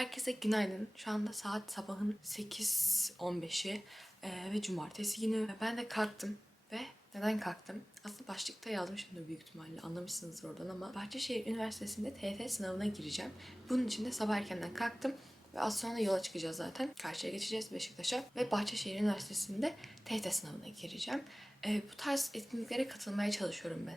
Herkese günaydın. Şu anda saat sabahın 8.15'i eee, ve cumartesi günü. Ben de kalktım ve neden kalktım? Aslında başlıkta yazmışımdır büyük ihtimalle anlamışsınızdır oradan ama Bahçeşehir Üniversitesi'nde TYT sınavına gireceğim. Bunun için de sabah erkenden kalktım ve az sonra yola çıkacağız zaten. Karşıya geçeceğiz Beşiktaş'a ve Bahçeşehir Üniversitesi'nde TYT sınavına gireceğim. Ee, bu tarz etkinliklere katılmaya çalışıyorum ben.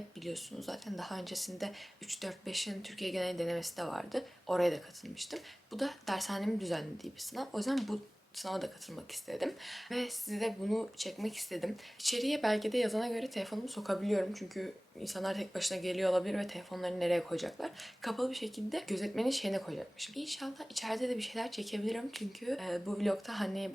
Hep biliyorsunuz zaten daha öncesinde 3-4-5'in Türkiye Genel Denemesi de vardı. Oraya da katılmıştım. Bu da dershanemin düzenlediği bir sınav. O yüzden bu sınava da katılmak istedim. Ve size de bunu çekmek istedim. İçeriye belgede yazana göre telefonumu sokabiliyorum. Çünkü insanlar tek başına geliyor olabilir ve telefonlarını nereye koyacaklar. Kapalı bir şekilde gözetmenin şeyine koyacakmışım. İnşallah içeride de bir şeyler çekebilirim. Çünkü e, bu vlogta hani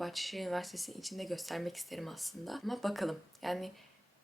Bahçeşehir Üniversitesi'nin içinde göstermek isterim aslında. Ama bakalım. Yani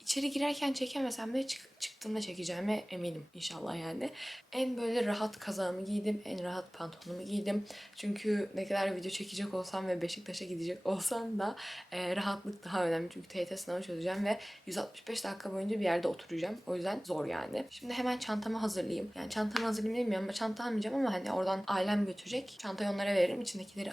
İçeri girerken çekemesem de çık- çıktığımda çekeceğime eminim inşallah yani. En böyle rahat kazağımı giydim, en rahat pantolonumu giydim. Çünkü ne kadar video çekecek olsam ve Beşiktaş'a gidecek olsam da e, rahatlık daha önemli. Çünkü TYT sınavı çözeceğim ve 165 dakika boyunca bir yerde oturacağım. O yüzden zor yani. Şimdi hemen çantamı hazırlayayım. Yani çantamı hazırlayayım demiyorum ama çanta almayacağım ama hani oradan ailem götürecek. Çantayı onlara veririm. içindekileri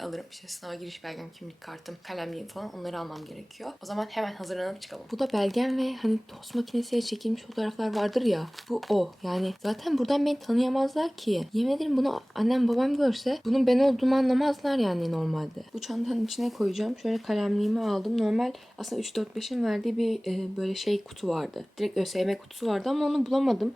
alırım. İşte sınava giriş belgem, kimlik kartım, kalemliğim falan onları almam gerekiyor. O zaman hemen hazırlanıp çıkalım. Bu da belgem ve hani tost makinesiyle çekilmiş fotoğraflar vardır ya. Bu o. Yani zaten buradan beni tanıyamazlar ki. Yemin ederim bunu annem babam görse bunun ben olduğumu anlamazlar yani normalde. Bu çantanın içine koyacağım. Şöyle kalemliğimi aldım. Normal aslında 3-4-5'in verdiği bir e, böyle şey kutu vardı. Direkt ÖSYM kutusu vardı ama onu bulamadım.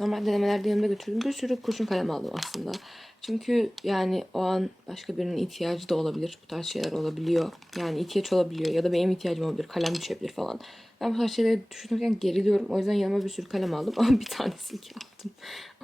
Normal denemelerde yanımda götürdüm. Bir sürü kurşun kalem aldım aslında. Çünkü yani o an başka birinin ihtiyacı da olabilir. Bu tarz şeyler olabiliyor. Yani ihtiyaç olabiliyor ya da benim ihtiyacım olabilir. Kalem düşebilir falan. Ben bu tarz şeyleri düşünürken geriliyorum. O yüzden yanıma bir sürü kalem aldım ama bir tane silgi aldım.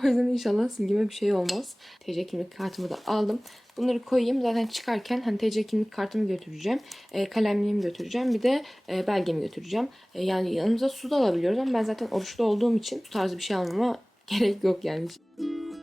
O yüzden inşallah silgime bir şey olmaz. TC kimlik kartımı da aldım. Bunları koyayım. Zaten çıkarken hani TC kimlik kartımı götüreceğim. E, kalemliğimi götüreceğim. Bir de e, belgemi götüreceğim. E, yani yanımıza su da alabiliyoruz ama ben zaten oruçlu olduğum için bu tarz bir şey almama gerek yok yani.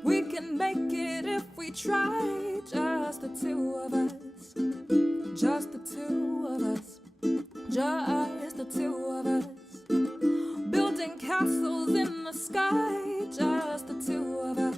We can make it if we try. Just the two of us. Just the two of us. Just the two of us. Building castles in the sky. Just the two of us.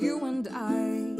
You and I.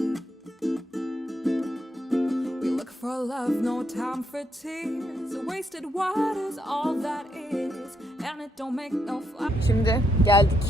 We look for love, no time for tears. Wasted water's all that is. And it don't make no fly. Şimdi geldik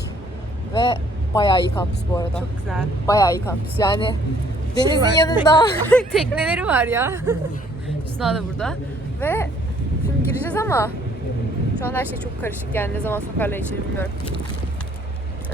ve bayağı iyi kampüs bu arada. Çok Güzel. Bayağı iyi kampüs yani. Denizin yanında tekneleri var ya. Hüsna da burada. Ve gireceğiz ama şu an her şey çok karışık yani ne zaman sokarlar içeri bilmiyorum.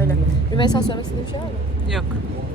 Öyle. Rümeysa söylemek istediğin bir şey var mı? Yok.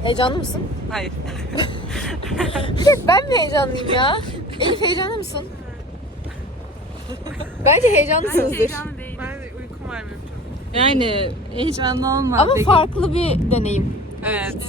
Heyecanlı mısın? Hayır. Bir tek ben mi heyecanlıyım ya? Elif heyecanlı mısın? Bence heyecanlısınızdır. Ben de uykum var benim çok. Yani heyecanlı olma. Ama farklı bir deneyim. Evet.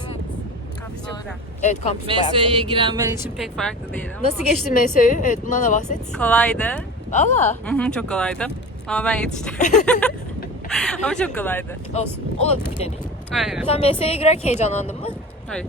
Kampüs çok güzel. Evet kampüs bayağı. MSU'ya giren ben için pek farklı değil ama. Nasıl geçti MSU'yu? Evet bundan da bahset. Kolaydı. Valla. Hı hı, çok kolaydı. Ama ben yetiştim. ama çok kolaydı. Olsun. O da bir deneyim. Aynen. Sen MSU'ya girerken heyecanlandın mı? Hayır.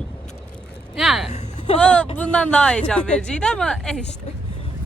Yani o bundan daha heyecan vericiydi ama eh işte.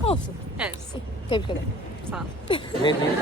Olsun. Evet. Tebrik ederim. Sağ ol. Ne diyeyim?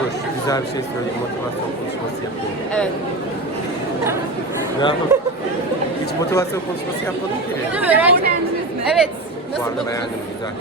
Dur, güzel bir şey söyleyeyim, motivasyon konuşması yapayım. Evet. Ne yapalım? Hiç motivasyon konuşması yapmadım ki. Evet. Bu Nasıl arada bu? beğendim, güzel.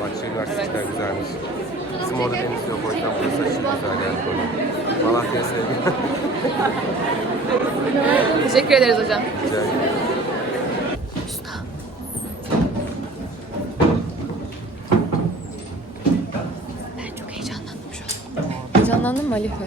Bahçe Üniversitesi de güzelmiş. Bizim orada deniz yok, o yüzden burası aşırı güzel yani konu. Malatya'ya sevgiler. Teşekkür ederiz hocam. Rica ederim. Ben çok heyecanlandım şu an. Heyecanlandın mı Ali Efe?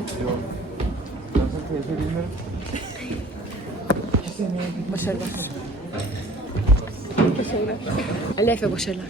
Başarılar. Başarılar. Ali Efe başarılar.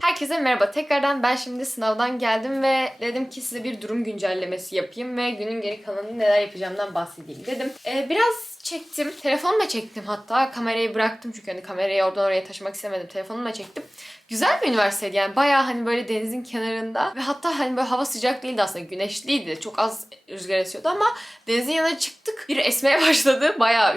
Herkese merhaba. Tekrardan ben şimdi sınavdan geldim ve dedim ki size bir durum güncellemesi yapayım ve günün geri kalanında neler yapacağımdan bahsedeyim dedim. Ee, biraz çektim. Telefonla çektim hatta. Kamerayı bıraktım çünkü hani kamerayı oradan oraya taşımak istemedim. Telefonumla çektim. Güzel bir üniversiteydi yani. Bayağı hani böyle denizin kenarında ve hatta hani böyle hava sıcak değildi aslında. Güneşliydi. Çok az rüzgar esiyordu ama denizin yanına çıktık. Bir esmeye başladı. Bayağı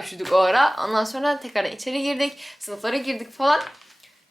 üşüdük o ara. Ondan sonra tekrardan içeri girdik. Sınıflara girdik falan.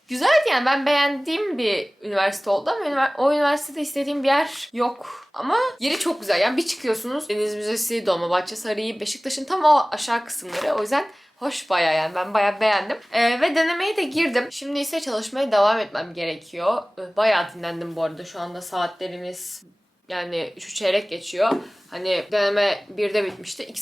Güzeldi yani ben beğendiğim bir üniversite oldu ama o üniversitede istediğim bir yer yok. Ama yeri çok güzel. Yani bir çıkıyorsunuz Deniz Müzesi, Dolmabahçe Sarayı, Beşiktaş'ın tam o aşağı kısımları. O yüzden hoş bayağı yani ben bayağı beğendim. Ee, ve denemeye de girdim. Şimdi ise çalışmaya devam etmem gerekiyor. Ee, Bayağı dinlendim bu arada. Şu anda saatlerimiz yani 3 çeyrek geçiyor. Hani deneme 1'de bitmişti. 2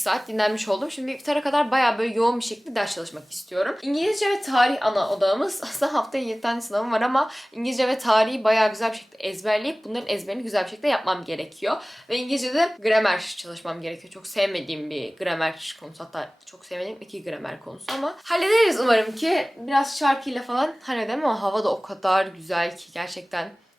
saat dinlenmiş oldum. Şimdi iftara kadar bayağı böyle yoğun bir şekilde ders çalışmak istiyorum. İngilizce ve tarih ana odağımız. Aslında haftaya 7 tane sınavım var ama İngilizce ve tarihi bayağı güzel bir şekilde ezberleyip bunların ezberini güzel bir şekilde yapmam gerekiyor. Ve İngilizce'de gramer çalışmam gerekiyor. Çok sevmediğim bir gramer konusu. Hatta çok sevmediğim iki gramer konusu ama hallederiz umarım ki. Biraz şarkıyla falan halledemem ama hava da o kadar güzel ki gerçekten.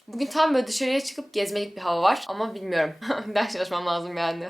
Bugün tam böyle dışarıya çıkıp gezmelik bir hava var ama bilmiyorum. Ders çalışmam lazım yani.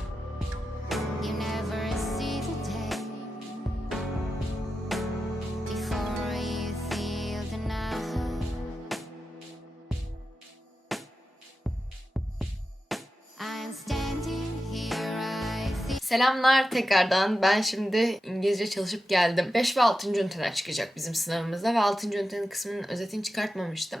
Selamlar tekrardan. Ben şimdi İngilizce çalışıp geldim. 5 ve 6. üniteler çıkacak bizim sınavımızda ve 6. ünitenin kısmının özetini çıkartmamıştım.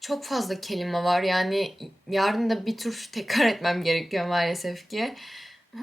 Çok fazla kelime var yani yarın da bir tur tekrar etmem gerekiyor maalesef ki.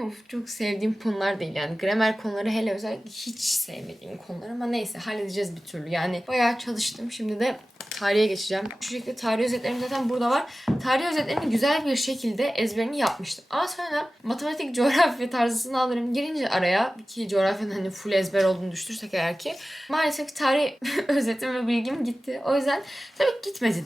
Of, çok sevdiğim konular değil yani gramer konuları hele özellikle hiç sevmediğim konular ama neyse halledeceğiz bir türlü yani bayağı çalıştım şimdi de tarihe geçeceğim. Şu tarih özetlerim zaten burada var. Tarih özetlerini güzel bir şekilde ezberini yapmıştım. Ama sonra matematik coğrafya tarzı sınavlarım girince araya ki coğrafyanın hani full ezber olduğunu düştürsek eğer ki maalesef tarih özetim ve bilgim gitti. O yüzden tabii gitmedi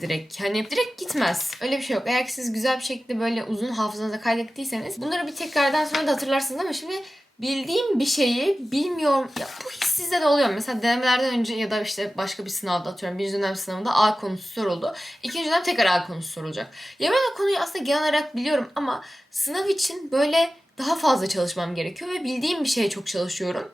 direkt. Hani direkt gitmez. Öyle bir şey yok. Eğer ki siz güzel bir şekilde böyle uzun hafızanıza kaydettiyseniz bunları bir tekrardan sonra da hatırlarsınız ama şimdi bildiğim bir şeyi bilmiyorum. Ya bu his sizde de oluyor. Mesela denemelerden önce ya da işte başka bir sınavda atıyorum. Birinci dönem sınavında A konusu soruldu. İkinci dönem tekrar A konusu sorulacak. Ya ben o konuyu aslında genel olarak biliyorum ama sınav için böyle daha fazla çalışmam gerekiyor ve bildiğim bir şeye çok çalışıyorum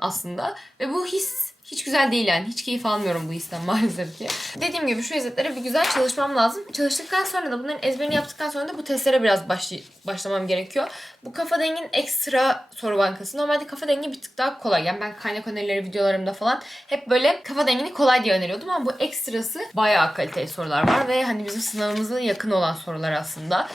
aslında. Ve bu his hiç güzel değil yani. Hiç keyif almıyorum bu histen maalesef ki. Dediğim gibi şu özetlere bir güzel çalışmam lazım. Çalıştıktan sonra da bunların ezberini yaptıktan sonra da bu testlere biraz başlay- başlamam gerekiyor. Bu kafa dengin ekstra soru bankası. Normalde kafa dengi bir tık daha kolay. Yani ben kaynak önerileri videolarımda falan hep böyle kafa dengini kolay diye öneriyordum ama bu ekstrası bayağı kaliteli sorular var ve hani bizim sınavımıza yakın olan sorular aslında.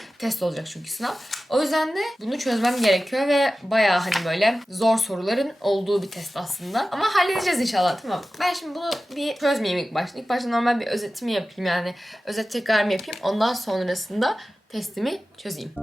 Test olacak çünkü sınav. O yüzden de bunu çözmem gerekiyor ve bayağı hani böyle zor soruların olduğu bir test aslında. Ama halledeceğiz inşallah tamam. Ben şimdi bunu bir çözmeyeyim ilk başta. İlk başta normal bir özetimi yapayım yani özet tekrar mı yapayım. Ondan sonrasında testimi çözeyim.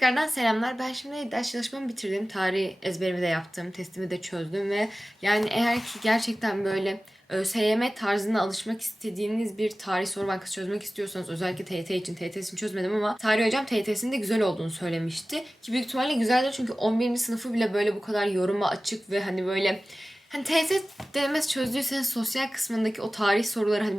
Tekrardan selamlar. Ben şimdi ders çalışmamı bitirdim. Tarih ezberimi de yaptım. Testimi de çözdüm ve yani eğer ki gerçekten böyle ÖSYM tarzına alışmak istediğiniz bir tarih soru bankası çözmek istiyorsanız özellikle TYT için, TYT için çözmedim ama tarih hocam TYT'sinin de güzel olduğunu söylemişti. Ki büyük ihtimalle güzeldir çünkü 11. sınıfı bile böyle bu kadar yoruma açık ve hani böyle Hani TYT denemesi çözdüyseniz sosyal kısmındaki o tarih soruları hani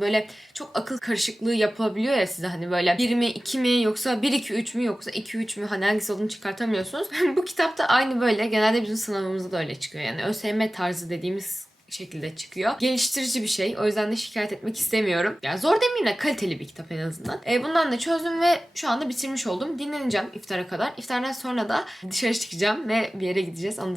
böyle çok akıl karışıklığı yapabiliyor ya size hani böyle 1 mi 2 mi yoksa 1 2 3 mü yoksa 2 3 mü hani hangisi olduğunu çıkartamıyorsunuz. Bu kitapta aynı böyle genelde bizim sınavımızda da öyle çıkıyor yani ÖSYM tarzı dediğimiz şekilde çıkıyor. Geliştirici bir şey. O yüzden de şikayet etmek istemiyorum. Yani zor demeyeyim de kaliteli bir kitap en azından. E, bundan da çözdüm ve şu anda bitirmiş oldum. Dinleneceğim iftara kadar. İftardan sonra da dışarı çıkacağım ve bir yere gideceğiz. Onu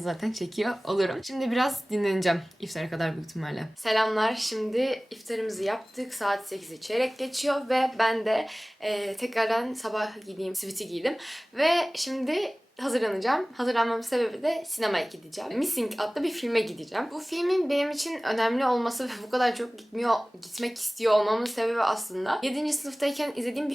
zaten çekiyor olurum. Şimdi biraz dinleneceğim iftara kadar büyük ihtimalle. Selamlar. Şimdi iftarımızı yaptık. Saat 8'i çeyrek geçiyor ve ben de e, tekrardan sabah giydiğim siviti giydim. Ve şimdi hazırlanacağım. Hazırlanmamın sebebi de sinemaya gideceğim. Missing adlı bir filme gideceğim. Bu filmin benim için önemli olması ve bu kadar çok gitmiyor, gitmek istiyor olmamın sebebi aslında 7. sınıftayken izlediğim bir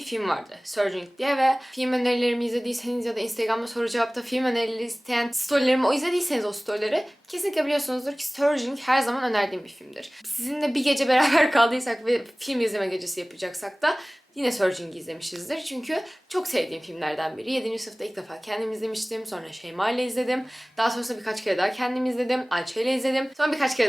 film vardı. Surging diye ve film önerilerimi izlediyseniz ya da Instagram'da soru cevapta film önerileri isteyen storylerimi o izlediyseniz o storyleri kesinlikle biliyorsunuzdur ki Surging her zaman önerdiğim bir filmdir. Sizinle bir gece beraber kaldıysak ve film izleme gecesi yapacaksak da Yine Surging'i izlemişizdir. Çünkü çok sevdiğim filmlerden biri. 7. sınıfta ilk defa kendim izlemiştim. Sonra Şeyma ile izledim. Daha sonrasında birkaç kere daha kendim izledim. Ayça ile izledim. Sonra birkaç kere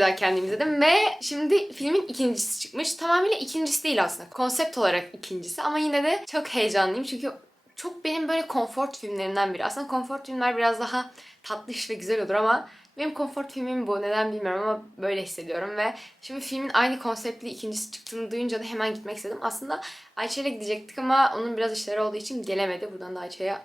daha kendim izledim. Ve şimdi filmin ikincisi çıkmış. Tamamıyla ikincisi değil aslında. Konsept olarak ikincisi. Ama yine de çok heyecanlıyım. Çünkü çok benim böyle konfort filmlerimden biri. Aslında konfort filmler biraz daha tatlış ve güzel olur ama benim konfort filmim bu. Neden bilmiyorum ama böyle hissediyorum ve şimdi filmin aynı konseptli ikincisi çıktığını duyunca da hemen gitmek istedim. Aslında Ayça gidecektik ama onun biraz işleri olduğu için gelemedi. Buradan da Ayça'ya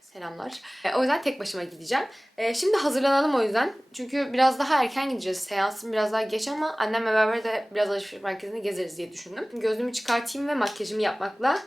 selamlar. E, o yüzden tek başıma gideceğim. E, şimdi hazırlanalım o yüzden. Çünkü biraz daha erken gideceğiz. Seansım biraz daha geç ama annemle beraber de biraz alışveriş merkezinde gezeriz diye düşündüm. Gözlüğümü çıkartayım ve makyajımı yapmakla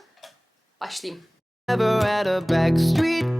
başlayayım. Never had a backstreet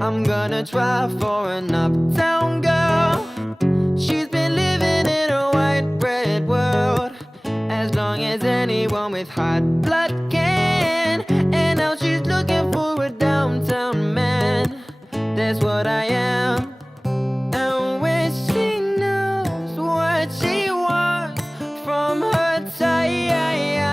I'm gonna try for an uptown girl. She's been living in a white bread world as long as anyone with hot blood can. And now she's looking for a downtown man. That's what I am.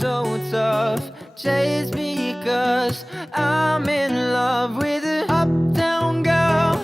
So tough just because I'm in love with an uptown girl.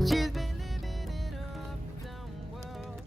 She's been living in a uptown world.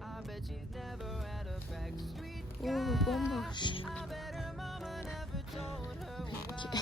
I bet she's never had a backstreet Oo bomboş. Her her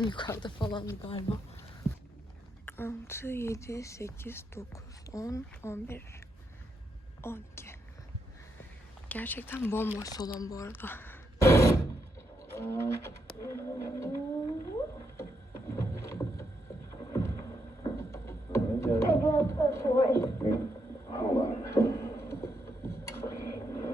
En yukarıda falandı galiba. 6, 7, 8, 9, 10, 11, 12. Gerçekten bomboş salon bu arada.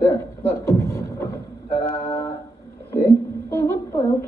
There, look. Ta-da!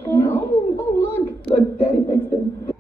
No, oh look, look, Daddy fixed it.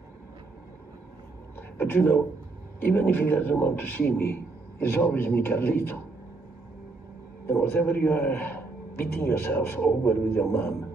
But you know, even if he doesn't want to see me, it's always me, Carlito. And whatever you are beating yourself over with your mom,